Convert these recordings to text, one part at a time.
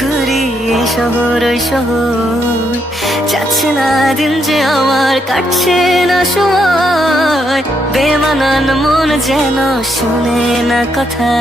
ঘুরি এই শহর, ওই শহর। যাচ্ছে না দিন যে আমার, কাটছে না সময়। বেমানান মন যেন শুনে না কথা।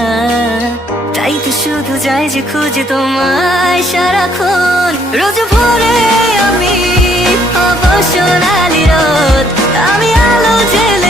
তাই তো শুধু যাই যে খুঁজে তোমায় সারাক্ষণ। রোজ ভোরে আমি অবসরালি রোদ আমি আলো জেলে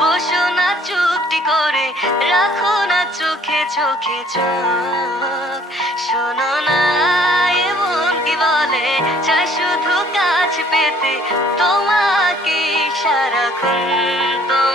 বসো না চুপটি করে, রাখো না চোখে চোখে চোখ। শোনো না এমন কি বলে চাই শুধু কাছ পেতে তোমাকে সারাক্ষণ